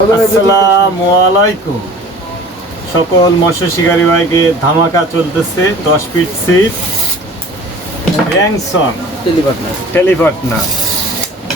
আসসালামু আলাইকুম। সকল মৎস্য শিকারী ভাইকে ধামাকা চলতেছে দশ ফিট সিট র্যাংসন টেলিপাটনা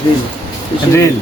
রিল রিল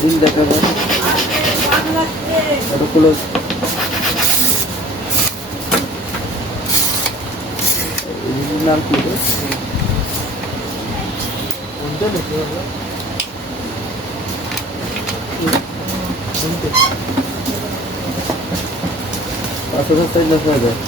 রিল দেখা যায় ক্লোজ নাম কি রে? পাঁচশো সাইজ না ছয় হাজার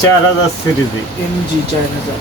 চার হাজার সিরিজে এমজি চার হাজার।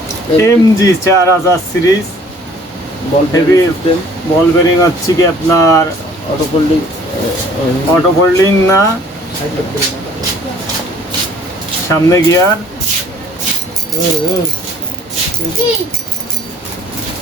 এমজি চার হাজার series ball heavy ball bearing হচ্ছে কি আপনার অটো ফোল্ডিং অটো ফোল্ডিং না? সামনে গিয়ার।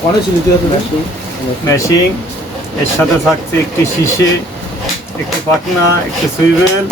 অনেক ছিল তুই ম্যাশিং এর সাথে থাকছে একটি শিশে একটি পাখনা একটি সুইবেল।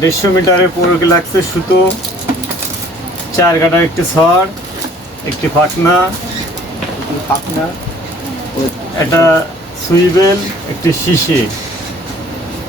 দেড়শো মিটারে পুরোকে লাগছে সুতো চার কাটার একটি ছড় একটি পাখনা আপনার একটা সুইবেল একটি শিশে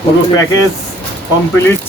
পুরো প্যাকেজ কমপ্লিট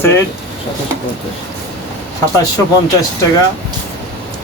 সেট। সাতাশশো পঞ্চাশ টাকা।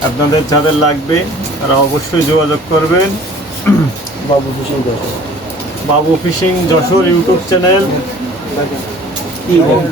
আপনাদের যাদের লাগবে তারা অবশ্যই যোগাযোগ করবেন। বাবু ফিশিং বাবু ফিশিং যশোর ইউটিউব চ্যানেল।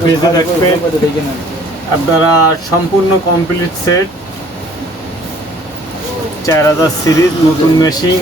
পেজে রাখবেন আপনারা সম্পূর্ণ কমপ্লিট সেট। চার হাজার সিরিজ নতুন মেশিন।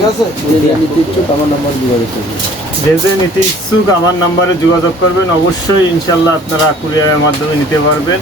যদি নিতে ইচ্ছুক আমার নাম্বার যোগাযোগ করবেন। যে যে নিতে ইচ্ছুক আমার নাম্বারে যোগাযোগ করবেন। অবশ্যই ইনশাল্লাহ আপনারা কুরিয়ারের মাধ্যমে নিতে পারবেন।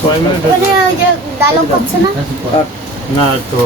ছয় মিনিট না? তো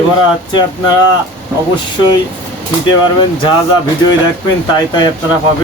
এবার হচ্ছে আপনারা অবশ্যই নিতে পারবেন, যা যা ভিডিও দেখবেন, তাই তাই আপনারা পাবেন।